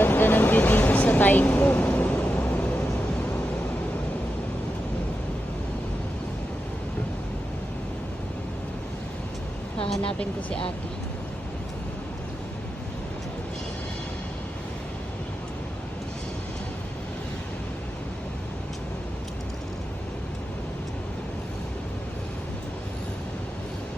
ganda ng view dito sa Taiko. Hahanapin ko si ate.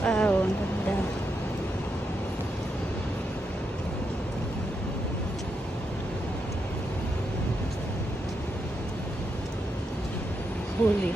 Wow, ang ganda. Huli.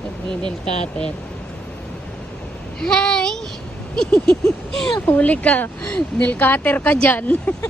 Nag-needle cutter. Hi! Huli ka. Nail cutter ka dyan.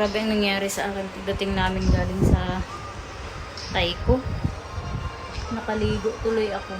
Grabe ang nangyari sa akin pagdating namin galing sa Taiko. Nakaligo tuloy ako.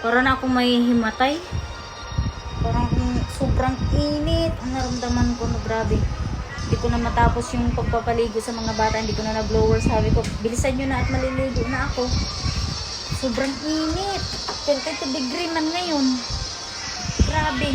Para na ako may himatay. Parang sobrang init. Ang naramdaman ko na grabe. Hindi ko na matapos yung pagpapaligo sa mga bata. Hindi ko na na-blower. Sabi ko, bilisan nyo na at maliligo na ako. Sobrang init. 22 degree man ngayon. Grabe.